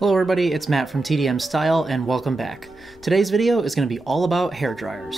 Hello everybody, it's Matt from TDM Style and welcome back. Today's video is going to be all about hair dryers.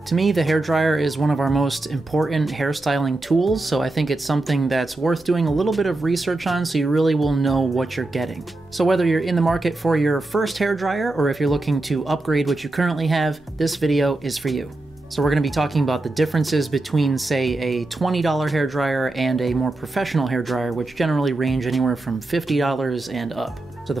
To me, the hair dryer is one of our most important hairstyling tools, so I think it's something that's worth doing a little bit of research on so you really will know what you're getting. So whether you're in the market for your first hair dryer or if you're looking to upgrade what you currently have, this video is for you. So we're going to be talking about the differences between, say, a $20 hair dryer and a more professional hair dryer, which generally range anywhere from $50 and up. So the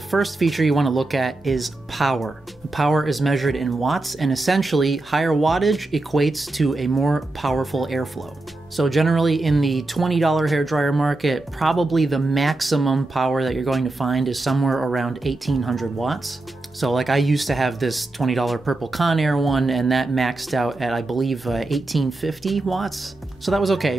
first feature you want to look at is power. Power is measured in watts, and essentially, higher wattage equates to a more powerful airflow. So generally in the $20 hair dryer market, probably the maximum power that you're going to find is somewhere around 1800 watts. So like I used to have this $20 purple Conair one and that maxed out at I believe uh, 1850 watts. So that was okay,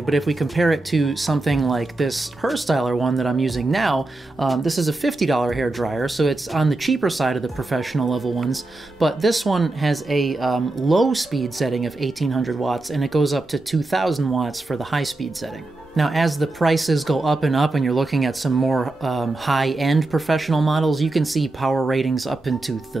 but if we compare it to something like this Herstyler one that I'm using now, um, this is a $50 hair dryer, so it's on the cheaper side of the professional level ones, but this one has a um, low speed setting of 1800 watts and it goes up to 2000 watts for the high speed setting. Now, as the prices go up and up and you're looking at some more um, high-end professional models, you can see power ratings up into the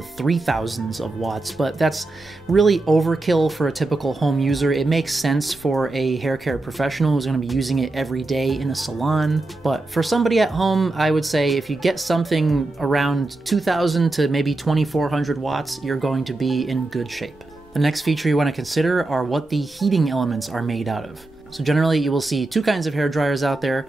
3000s of watts, but that's really overkill for a typical home user. It makes sense for a hair care professional who's going to be using it every day in a salon, but for somebody at home, I would say if you get something around 2000 to maybe 2400 watts, you're going to be in good shape. The next feature you want to consider are what the heating elements are made out of. So generally you will see two kinds of hair dryers out there,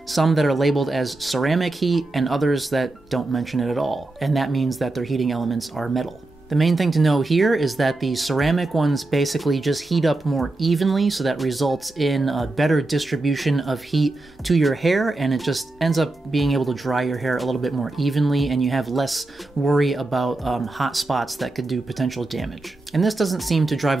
some that are labeled as ceramic heat and others that don't mention it at all. And that means that their heating elements are metal. The main thing to know here is that the ceramic ones basically just heat up more evenly, so that results in a better distribution of heat to your hair, and it just ends up being able to dry your hair a little bit more evenly, and you have less worry about um, hot spots that could do potential damage. And this doesn't seem to drive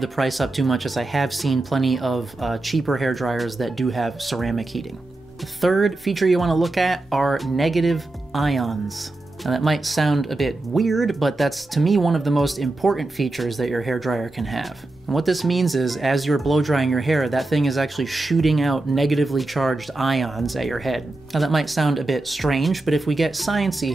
the price up too much, as I have seen plenty of uh, cheaper hair dryers that do have ceramic heating. The third feature you want to look at are negative ions. Now that might sound a bit weird, but that's to me one of the most important features that your hair dryer can have. And what this means is, as you're blow drying your hair, that thing is actually shooting out negatively charged ions at your head. Now that might sound a bit strange, but if we get sciency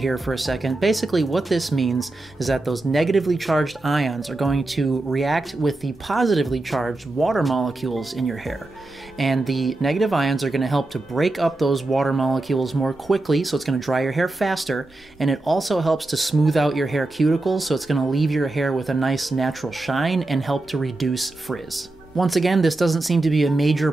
here for a second, basically what this means is that those negatively charged ions are going to react with the positively charged water molecules in your hair. And the negative ions are going to help to break up those water molecules more quickly, so it's going to dry your hair faster, and it also helps to smooth out your hair cuticles, so it's going to leave your hair with a nice natural shine and help to reduce frizz. Once again, this doesn't seem to be a major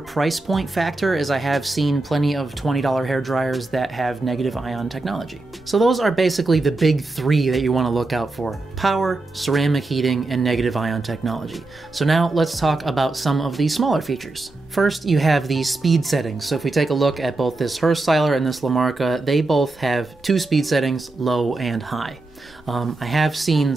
price point factor as I have seen plenty of $20 hair dryers that have negative ion technology. So those are basically the big three that you want to look out for. Power, ceramic heating, and negative ion technology. So now let's talk about some of the smaller features. First, you have the speed settings. So if we take a look at both this Herstyler and this Lamarca, they both have two speed settings, low and high. Um, I have seen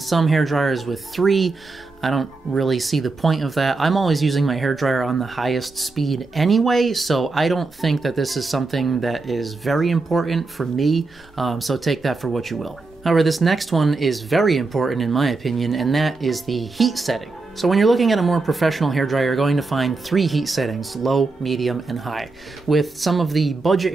some hair dryers with three. I don't really see the point of that. I'm always using my hair dryer on the highest speed anyway, so I don't think that this is something that is very important for me, um, so take that for what you will. However, this next one is very important in my opinion, and that is the heat setting. So when you're looking at a more professional hairdryer, you're going to find three heat settings, low, medium, and high. With some of the budget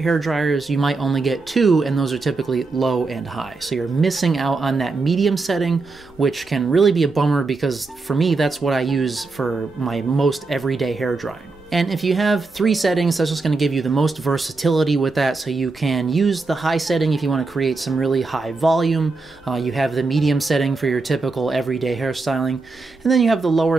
hair dryers, you might only get two, and those are typically low and high. So you're missing out on that medium setting, which can really be a bummer because for me, that's what I use for my most everyday hair drying. And if you have three settings, that's just going to give you the most versatility with that. So you can use the high setting if you want to create some really high volume. Uh, you have the medium setting for your typical everyday hairstyling. And then you have the lower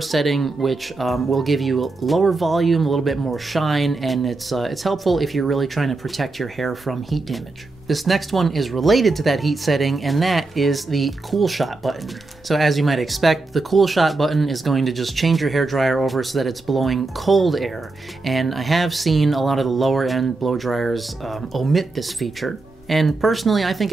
setting, which um, will give you lower volume, a little bit more shine, and it's, uh, it's helpful if you're really trying to protect your hair from heat damage. This next one is related to that heat setting, and that is the Cool Shot button. So as you might expect, the Cool Shot button is going to just change your hair dryer over so that it's blowing cold air. And I have seen a lot of the lower end blow dryers um, omit this feature. And personally, I think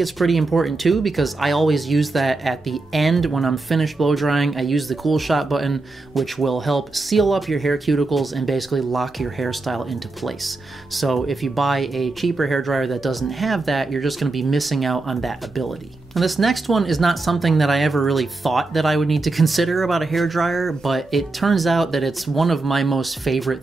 it's pretty important too because I always use that at the end when I'm finished blow drying. I use the cool shot button, which will help seal up your hair cuticles and basically lock your hairstyle into place. So if you buy a cheaper hair dryer that doesn't have that, you're just going to be missing out on that ability. And this next one is not something that I ever really thought that I would need to consider about a hair dryer, but it turns out that it's one of my most favorite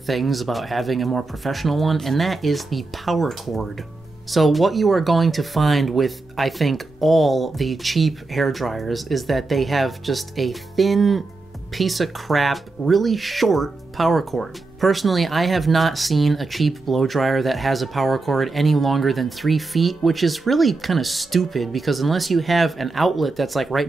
things about having a more professional one, and that is the power cord. So what you are going to find with, I think, all the cheap hair dryers is that they have just a thin piece of crap, really short power cord. Personally, I have not seen a cheap blow dryer that has a power cord any longer than three feet, which is really kind of stupid because unless you have an outlet that's like right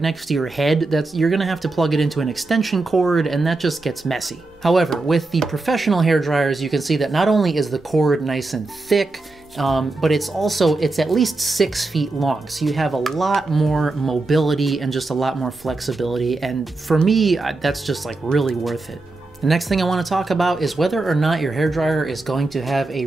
next to your head, that's you're gonna have to plug it into an extension cord and that just gets messy. However, with the professional hair dryers, you can see that not only is the cord nice and thick, um, but it's also it's at least six feet long. So you have a lot more mobility and just a lot more flexibility. And for me that's just like really worth it. The next thing I want to talk about is whether or not your hairdryer is going to have a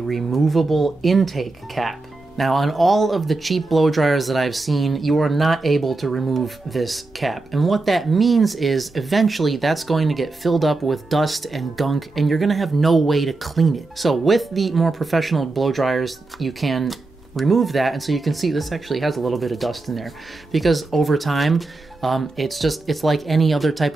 removable intake cap. Now on all of the cheap blow dryers that I've seen, you are not able to remove this cap. And what that means is eventually that's going to get filled up with dust and gunk and you're gonna have no way to clean it. So with the more professional blow dryers, you can remove that and so you can see this actually has a little bit of dust in there. Because over time um, it's just it's like any other type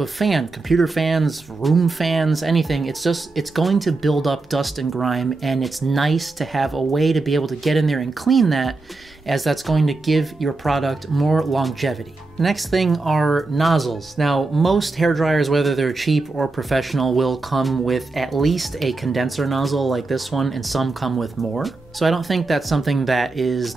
of fan computer fans room fans anything. It's just it's going to build up dust and grime and it's nice to have a way to be able to get in there and clean that as that's going to give your product more longevity. Next thing are nozzles. Now, most hair dryers, whether they're cheap or professional, will come with at least a condenser nozzle like this one, and some come with more. So I don't think that's something that is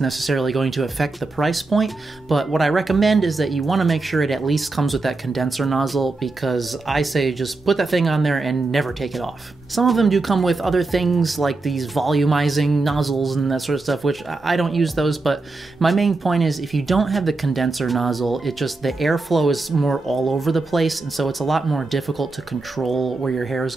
necessarily going to affect the price point, but what I recommend is that you want to make sure it at least comes with that condenser nozzle because I say just put that thing on there and never take it off. Some of them do come with other things like these volumizing nozzles and that sort of stuff, which I don't use those, but my main point is if you don't have the condenser nozzle, it just, the airflow is more all over the place, and so it's a lot more difficult to control where your hair is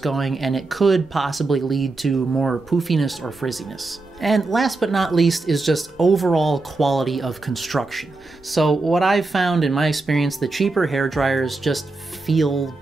going, and it could possibly lead to more poofiness or frizziness. And last but not least is just overall quality of construction. So what I've found in my experience, the cheaper hair dryers just feel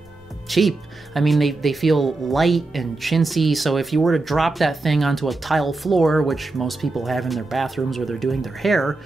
cheap. I mean, they, they feel light and chintzy, so if you were to drop that thing onto a tile floor, which most people have in their bathrooms where they're doing their hair,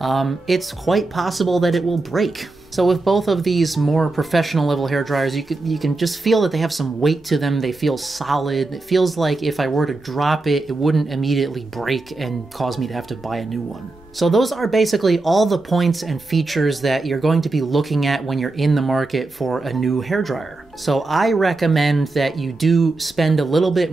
um, it's quite possible that it will break. So with both of these more professional level hair dryers, you can, you can just feel that they have some weight to them. They feel solid. It feels like if I were to drop it, it wouldn't immediately break and cause me to have to buy a new one. So those are basically all the points and features that you're going to be looking at when you're in the market for a new hair dryer. So I recommend that you do spend a little bit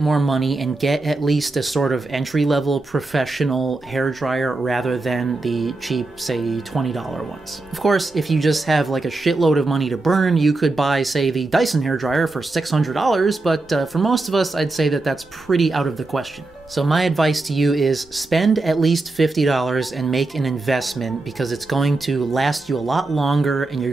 more money and get at least a sort of entry-level professional hair dryer rather than the cheap, say, $20 ones. Of course, if you just have like a shitload of money to burn, you could buy, say, the Dyson hair dryer for $600, but uh, for most of us, I'd say that that's pretty out of the question. So my advice to you is spend at least $50 and make an investment because it's going to last you a lot longer and you're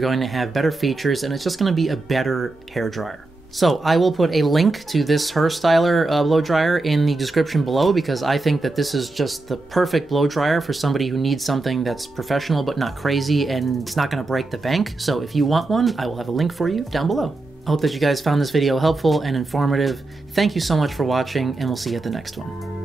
going to have better features and it's just going to be a better hair dryer. So I will put a link to this Herstyler uh, blow dryer in the description below because I think that this is just the perfect blow dryer for somebody who needs something that's professional but not crazy and it's not going to break the bank. So if you want one, I will have a link for you down below. I hope that you guys found this video helpful and informative. Thank you so much for watching, and we'll see you at the next one.